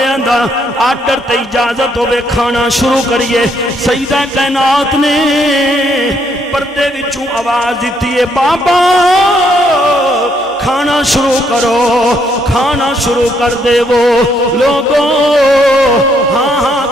आर्डर ते इजाज़त हो खाना शुरू करिए। सही तैनात ने परे विचों आवाज़ दी है, बाबा खाना शुरू करो खाना शुरू कर देवो। लोगो हाँ हाँ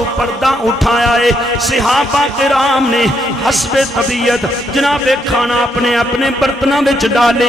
तो पर्दा उठाया है। सिहाबा के राम ने हसबे तबीयत, जनाबे खाना अपने अपने बर्तना में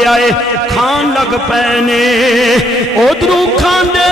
आए खान लग पे ने उधरों खाते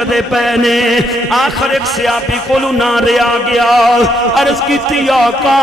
तकते पे ने आखिर एक सियापी को ना रहा गया। अर्ज़ की आका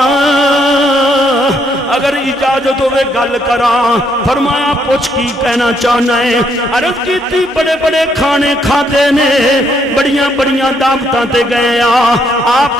अगर इजाज़त हो गल करा, फरमाया, पुछ की कहना चाहना है? अर्ज़ की बड़े बड़े खाने खाते ने, बड़िया बड़िया दावत गए आप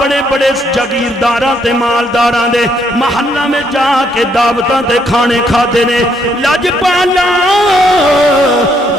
बड़े बड़े जागीरदार मालदार दे महल्ला में जाके दावत खाने खाते ने। लजपाला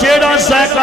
जेड़ा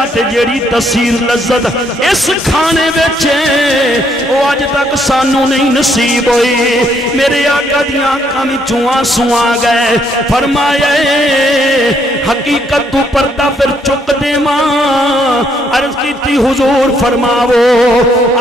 ते जेड़ी तसीर लज्जत इस खाने बेचे वो अज तक सानू नहीं नसीब हुई। मेरे आका दिया अखा चू आँसू आ गए। फरमाया हकीकत तू परदा फिर चुक देवा अर्ज़ की हुजूर फरमावो।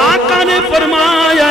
आका ने फरमाया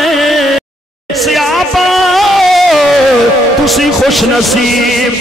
सियापा खुश नसीब।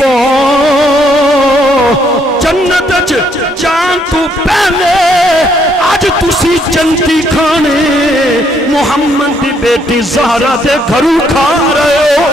जन्नत जान तू पहले। अज तुसी जंती खाने मुहम्मद की बेटी जहरा के घरू खा रहे हो।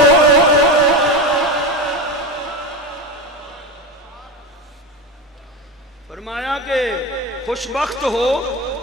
खुशबख्त हो।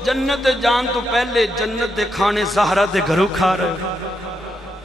जन्नत जान तो पहले, जन्नत के खाने जहरा के घरों खा रहे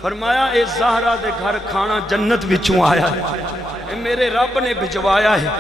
फरमाया ये जहरा के घर खाना जन्नत बिचों आया है। मेरे रब ने भिजवाया है।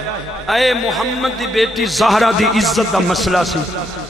अय मुहम्मद की बेटी जहरा की इज़्ज़त का मसला सी।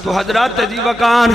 तो हज़रत जी वकान,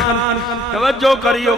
तवज्जो करियो।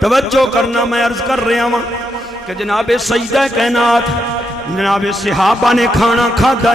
तवज्जो करना मैं अर्ज़ कर रहा वहाँ कि जनाबे सईदा कैनात जनाब सिहाबा ने खाना खादा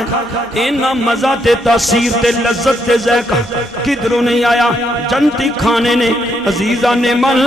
इना मज़ा ते तासीर ते लज्जत ते जैका किधरों नहीं आया? जनती खाने ने अजीजा ने मन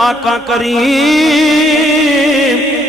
आका करी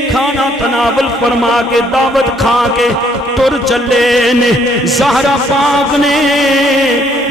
खाना तनावल फरमा के, दावत खा के तुर चले ने। जहरा पाक ने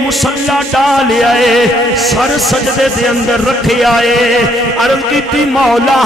मुसला डाल आए, सर सजदे दे अंदर रखे आए। अर्ज़ की मौला,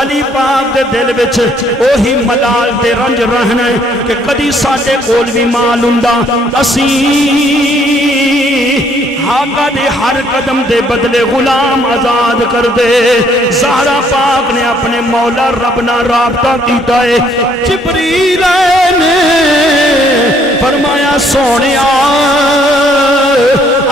अली पाक दे दिल विच ओही मलाल दे रंज रहने कि कदी साडे कोल भी माल हुंदा। असी हागा दे हर कदम दे बदले गुलाम आज़ाद कर दे। सारा पाक ने अपने मौला रब ना राबता किया है। जिबरील ने फरमाया, सोने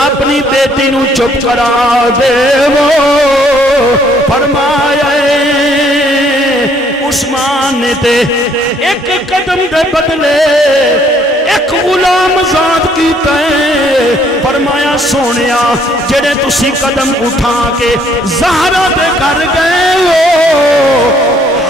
अपनी बेटी नु चुप करा दे वो फरमाया उस्मान ने ते एक कदम दे बदले, एक गुलाम आज़ाद की फरमाया सोने जेड़े तुसी कदम उठा के जहरा दे कर गए हो,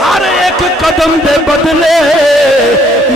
हर एक कदम दे बदले,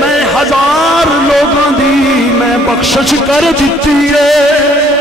मैं हज़ार लोगों की मैं बख्शिश कर दी है।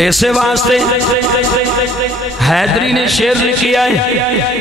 ऐसे वास्ते हैदरी ने शेर लिखिया है।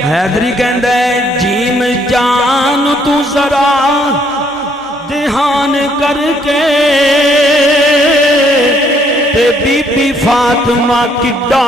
हैदरी कहता है, जीम जान तू जरा ध्यान करके, ते बीबी फातिमा किड्डा,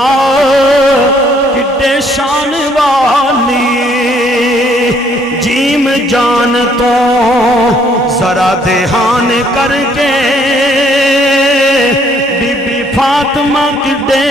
किड्डे शान वाली, जीम जान तो जरा देहान करके फातिमा किड्डे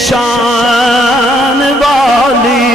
शान वाली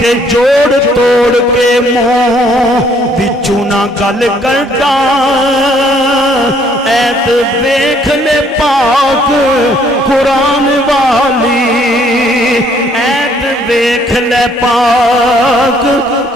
के जोड़ तोड़ के मुँह बिचू ना गल करता ऐत वेख ले पाक कुरान वाली। ऐत वेख ले पाक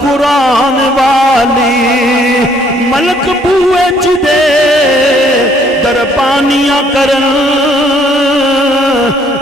कुरान वाली। मलक बूए च दरबानियाँ करन।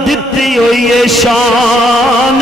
दिती हुई है शान,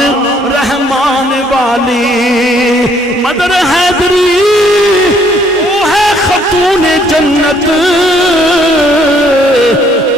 रहमान वाली। मदर हैदरी वो है खतून जन्नत।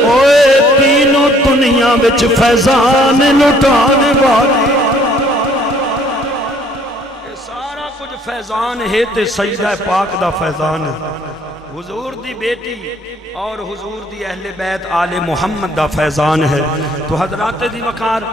ओए, तीनों दुनिया विच फैजान लुटाने वाली। सारा कुछ फैजान है ते सईदा पाक दा फैजान है। हुजूर दी बेटी और हुजूर दी अहले बैत आले मुहम्मद दा फैजान है। तो हजरात दी वकार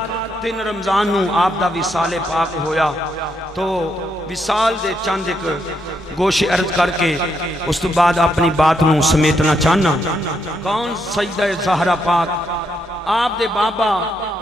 तीन रमज़ान आप दा विसाले पाक होया। तो विसाल दे चंद एक गोशे अर्ज़ करके उस तो बाद अपनी बात नू समेटना चाहना कौन सईदा जहरा पाक? आप दे बाबा,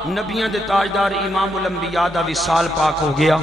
नबियाँ दे ताजदार इमाम उलंबिया दा विसाल पाक हो गया।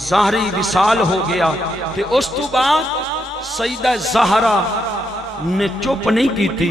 जाहरी विसाल हो गया। ते उस तो बाद सईदा जहरा ने चुप नहीं की थी।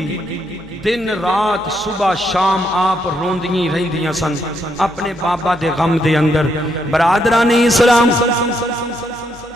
दिन रात सुबह शाम आप रोंदी रही सन, अपने बाबा दे गम दे अंदर। बरादरानी इस्लाम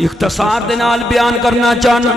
इख्तसार बयान करना चाहना।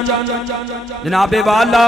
जनाबे वाला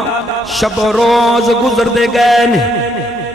शब रोज गुजरते गए ने।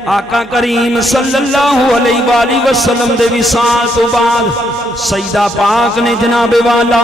आका करीम सल्लल्लाहु अलैहि वसल्लम दे विसाल तो बाद सईदा पाक ने जनाबे वाला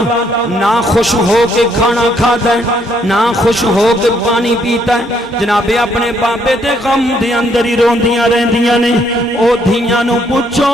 ना खुश हो के खाना खाता है, ना खुश हो के पानी पीता है। जनाबे अपने बाबे दे गम दे अंदर ही रोंदियाँ रहंदियाँ ने, ओ धियाँ नु पूछो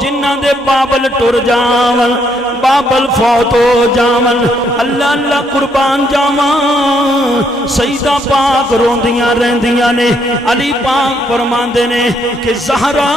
जिन्ना दे बाबल टुर जावन, बाबल फौत हो जावन, अल्लाह अल्लाह कुर्बान जावा सईदा पाक रोंदियाँ रहंदियाँ ने, अली पाक फरमांदे ने कि, जहरा,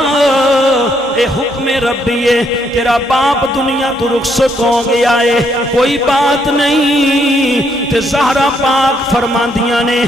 ए हुक्म रब्बी है तेरा बाप दुनिया तो रुखसत हो गया है, कोई बात नहीं। ते जहरा पाक फरमांदियाँ ने,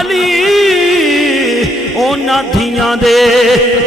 अली ਉਹਨਾਂ ਧੀਆਂ ਦੇ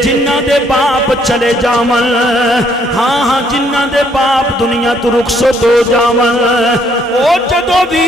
ਜਿਨ੍ਹਾਂ ਦੇ ਬਾਪ ਚਲੇ ਜਾਵਣ ਹਾਂ ਹਾਂ ਜਿਨ੍ਹਾਂ ਦੇ ਬਾਪ ਦੁਨੀਆ ਤੋਂ ਰੁਖਸਤ ਹੋ ਜਾਵਣ ਉਹ ਜਦੋਂ ਵੀ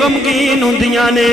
ਗਮਗੀਨ ਹੁੰਦੀਆਂ ਨੇ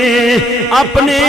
ਆਪਣੇ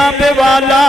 जनाबे वाला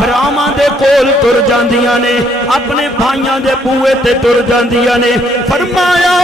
भरावां दे कोल तुर जांदियाँ ने, अपने भाइयों दे बूए ते तुर जांदियाँ ने। फरमाया,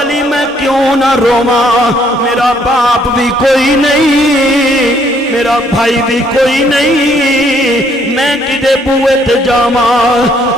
अली, मैं क्यों ना रोवा? मेरा बाप भी कोई नहीं, मेरा भाई भी कोई नहीं, मैं किदे बूए ते जावा?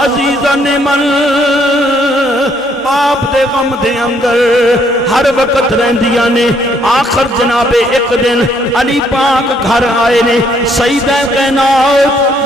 अजीजा ने मन बाप दे गम दे अंदर। हर वक्त रहंदियाँ ने। आखिर जनाबे एक दिन अली पाक घर आए ने। सईदा कहना,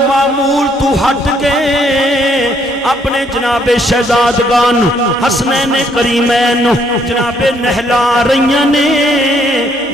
मामूल तू हट गए अपने जनाबे शहजादगान हसनैन करीमैन, जनाबे नहला रही ने।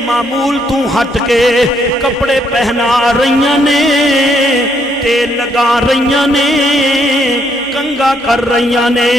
मामूल तू हट के, कपड़े पहना रही ने। तेल लगा रही ने। कंगा कर रही ने,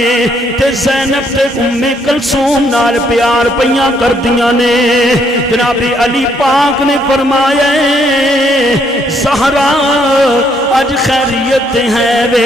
ते जैनब ते उम्मे कलसूम नाल प्यार पईया कर दिया ने। जनाबी अली पाक ने फरमाया सहरा अज खैरियत है वे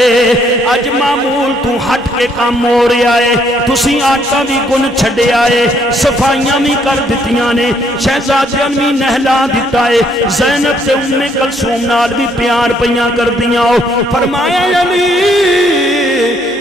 अज मामूल तू हट के काम हो रहा है तुसी आटा भी गुन है सफाइयाँ भी कर दितियाँ ने, शहजादियाँ भी नहला दिता है, जैनब से उम्मे कलसूम नाल भी प्यार पईया कर दिया फरमाया अली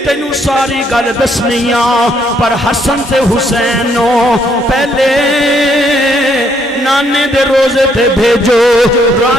तेन सारी गल दसनी पर हसन से हुसैन पहले नाने दे रोज़े ते भेजो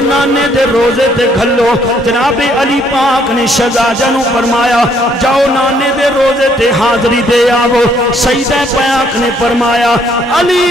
नाने दे रोज़े ते खलो जनाबे अली पाक ने शहजादा नु फरमाया, जाओ नाने दे रोज़े ते हाजरी दे आवो। सईदा पाक ने फरमाया, अली,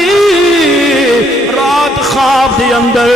रात ख्वाब दे अंदर,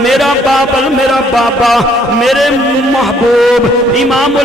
मेरा बाबल मेरा बाबा, मेरे महबूब इमाम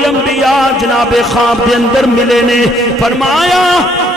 जनाबे ख्वाब दे अंदर मिले ने। फरमाया,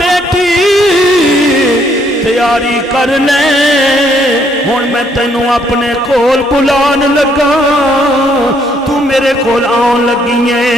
बेटी तैयारी कर ले मैं तेनों अपने कोल बुलान लगा। तू मेरे कोल आन लगी है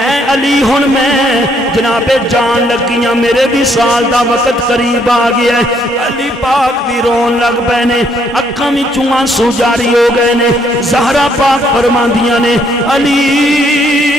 ऐ अली हूँ मैं जनाबे जान लगी हाँ मेरे भी साल का वक्त करीब आ गया अली पाक भी रोन लग पे ने। अखा भी चूआ सुजारी हो गए ने। जहरा पाक फरमादिया ने, अली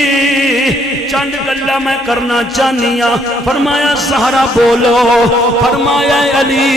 चंद गल्ला मैं करना चाहनी हाँ फरमाया, सहारा बोलो। फरमाया, अली,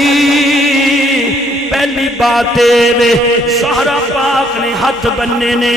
पहली बात वे, सहारा पाक ने हाथ बन्ने ने।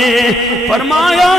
फरमाया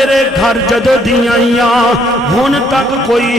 तेरे घर जदों दी आई हूँ तक कोई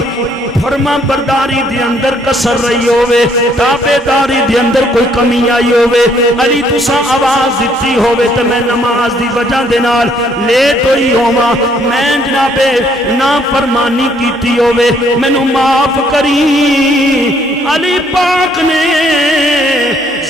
फरमा बरदारी दे अंदर कसर रही होवे, ताबेदारी दे अंदर कोई कमी आई होवे, अली तुसा आवाज़ दिती होवे ते मैं नमाज़ दी वजह दे नाल ले तो ही होवा। मैं जनाबे, ना फरमानी कीती होवे, मैनू माफ़ करी। अली पाक ने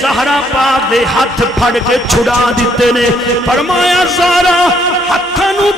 सहरा पाक दे हाथ फड़ के छुड़ा दिते ने। फरमाया, सारा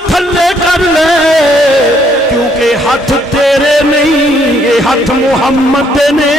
थले कर ले। क्योंकि हाथ तेरे नहीं, ये हाथ मुहम्मद ने।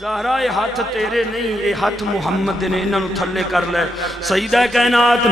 जहरा, ये हाथ तेरे नहीं, ये हाथ मुहम्मद ने, इन्हों थले कर ले। सही सईदा कैनात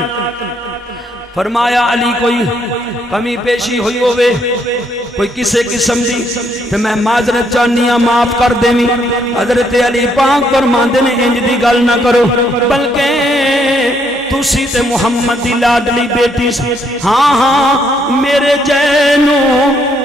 फरमाया, अली, कोई कमी पेशी हुई होवे, कोई किसी किस्म की तो मैं माजरत चाहनी हाँ माफ़ कर देवी। हज़रत अली पाक फरमाते ने, इंज की गल ना करो। बल्कि तुसी ते मुहम्मद दी लाडली बेटी हाँ हाँ, मेरे जैनू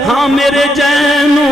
हाँ मेरे जैनू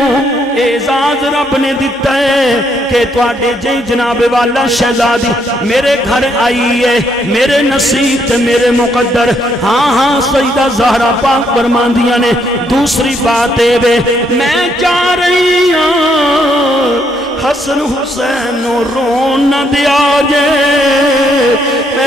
एजाज रब ने दिता है कि थोड़े जी जनाब वाला शहजादी मेरे घर आई है, मेरे नसीब मेरे मुकद्दर। हाँ हाँ सईदा जहरा पाक फरमांदियाँ ने, दूसरी बात वे, मैं जा रही हूँ, हसन हुसैन रोन दिया जे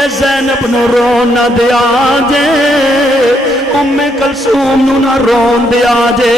जैनब नो रोन न दिया जे। उम्मे कलसूम नु ना रोन दिया जे।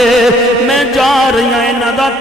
मैं जा रही हूँ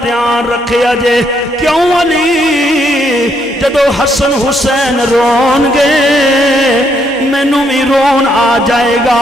ध्यान रखे जे। क्यों अली? जदों हसन हुसैन रोन गए मैनू भी रोन आ जाएगा।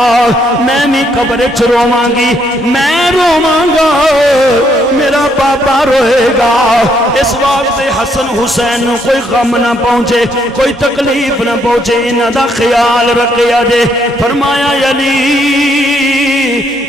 मैं भी कब्र च रोवगी, मैं रोवांगा, मेरा बाबा रोएगा। इस वास्ते हसन हुसैन कोई गम ना पहुँचे, कोई तकलीफ़ ना पहुँचे, इन्हों का ख्याल रखिया जे। फरमाया, अली,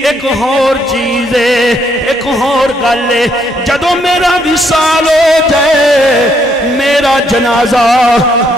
एक होर चीज़ है, एक होर गल है। जदों मेरा विसाल हो जाए मेरा जनाजा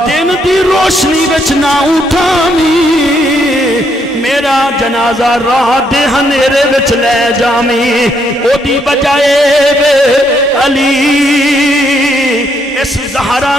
दिन की रोशनी बिच ना उठावी मेरा जनाजा रात हनेरे बिच ले जावी ओदी बजाए वे अली, इस जहरा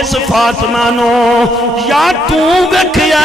इस फातमा या तू वेखिया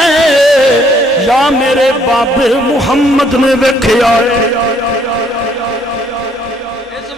या मेरे बाबे मुहम्मद ने वेखिया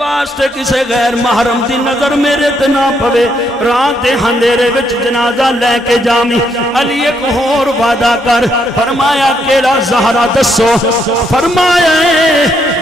वास्ते किसी गैर महरम की नज़र मेरे ते ना पवे। रात के अंधेरे जनाजा लैके जामी अली, एक होर वादा कर। फरमाया, केड़ा जहरा दसो फरमाया,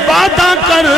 वादा कर।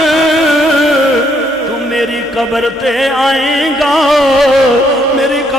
तू मेरी कबर ते आएगा।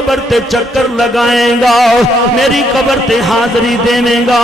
कब्र ते चक्कर लगाएगा, मेरी कब्र ते हाजरी देवेगा।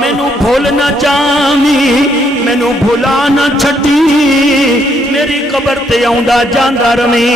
मैनू भूल ना चावी मैनू भुला ना छड़ी मेरी कब्र ते आउंदा जांदा रवी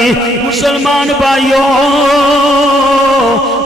मुसलमान भाइयों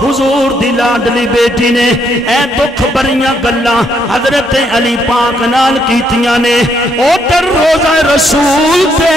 हुजूर दी लाडली बेटी ने ए दुख भरिया गल्लां हज़रत अली पाक नाल कीतियाँ ने। उधर रोजा रसूल ते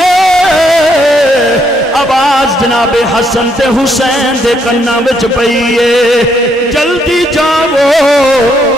आवाज जनाबे हसन ते हुसैन दे कन्ना विच पई है जल्दी जावो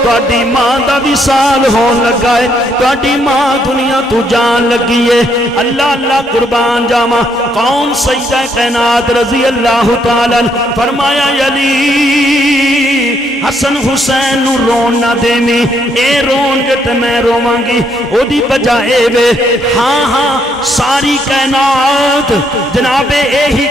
ਤੁਹਾਡੀ ਮਾਂ ਦਾ ਵਿਸਾਲ ਹੋਣ ਲੱਗਾ ਹੈ ਤੁਹਾਡੀ ਮਾਂ ਦੁਨੀਆ ਤੋਂ ਜਾਣ ਲੱਗੀ ਹੈ ਅੱਲਾ ਅੱਲਾ ਕੁਰਬਾਨ ਜਾਵਾਂ ਕੌਣ ਸਜਦਾ ਕਾਇਨਾਤ ਰਜ਼ੀ ਅੱਲਾਹੁ ਤਾਲਾ ਫਰਮਾਇਆ ਅਲੀ हसन हुसैन रोन ना देनी। ए रोन के ते मैं रोवगी। ओदी बजाए वे, हाँ हाँ, सारी कैनात जनाबे यही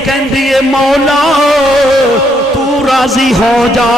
कहती है मौला, तू राज़ी हो जा,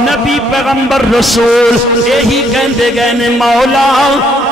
नबी पैगंबर रसूल यही कहते गए ने, मौला,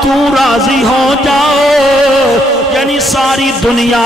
तू राज़ी हो जाओ यानी सारी दुनिया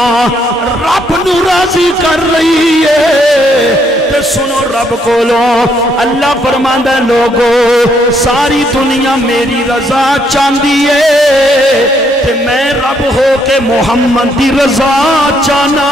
रब न राज़ी कर रही है। ते सुनो रब कोलो। अल्लाह फरमांदा लोगो, सारी दुनिया मेरी रजा चाहती है। ते मैं रब हो के मुहम्मद की रजा चाहना।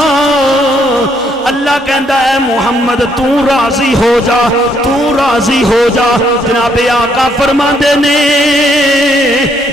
अल्लाह कहता है, मुहम्मद, तू राज़ी हो जा, तू राज़ी हो जा। जनाबे आका फरमाते ने,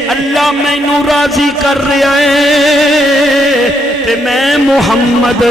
अल्लाह मैनू राज़ी कर रहा है। ते मैं मुहम्मद,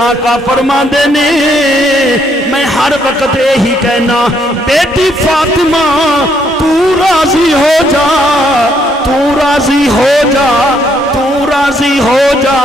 आका फरमाते ने, मैं हर वक्त यही कहना, बेटी फातिमा, तू राज़ी हो जा, तू राज़ी हो जा, तू राज़ी हो जा।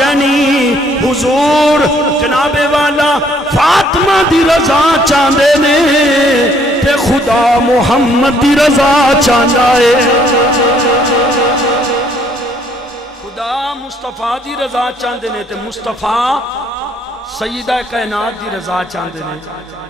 यानी हुजूर जनाबे वाला फातिमा दी रजा चाहते ने, ते खुदा मुहम्मद दी रजा चाहता है। मुस्तफ़ा दी रजा चाहते ने ते मुस्तफ़ा सईदा कैनात की रजा चाहते हैं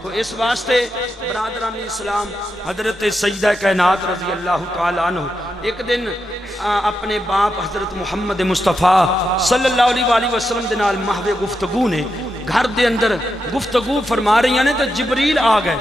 तो इस वास्ते बरादरान इस्लाम हज़रत सईदा कैनात रज़ी अल्लाह तु एक दिन आ, अपने बाप हज़रत मुहम्मद मुस्तफ़ा सल्लल्लाहु अलैहि वसल्लम के नाल महवे गुफ्तगू ने घर के अंदर गुफ्तगु फरमा रही ने तो जबरील आ गए।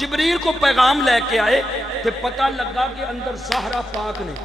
जबरील को पैगाम लैके आए तो पता लगा कि अंदर सहरा पाक ने।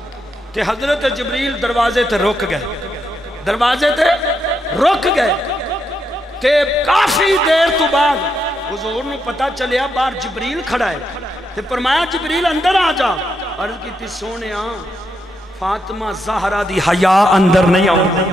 हज़रत जबरील दरवाजे ते रुक गए। दरवाजे ते रुक गए ते काफ़ी देर तो बाद हजूर न पता चलिया, बाहर जबरील खड़ा है। ते फरमाया, जबरील, अंदर आ जा। अर्ज़ की सोने फातिमा जहरा दी हया अंदर नहीं आपकी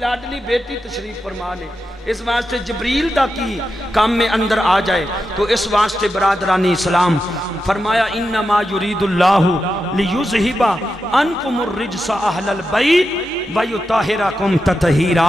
लाडली बेटी तशरीफ़ फरमा ले। इस वास्ते जबरील का की काम में अंदर आ जाए तो इस वास्ते बरादरानी इस्लाम फरमाया, इन्नमा युरीदुल्लाहु लियुज़हिबा अनकुमुर रिजसा अहलल बैत व युताहिराकुम ततहीरा।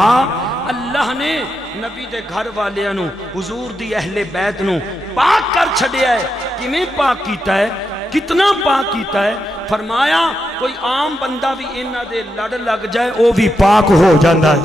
अल्लाह ने नबी दे घर वालियाँ हुजूर दी अहले बैत नु पाक कर छड़िया है। किवें पाक कीता है? कितना पाक कीता है। फरमाया, कोई आम बंदा भी इन्हों दे लड़ लग जाए वो भी पाक हो जाता है।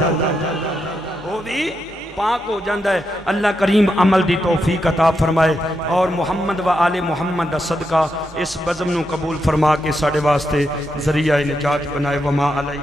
वो भी पाक हो जाता है। अल्लाह करीम अमल की तोहफी अता फरमाए और मुहम्मद व आले मुहम्मद का सदका इस बज़म कबूल फरमा के साढ़े वास्ते ज़रिया निजात बनाए, वमा अलई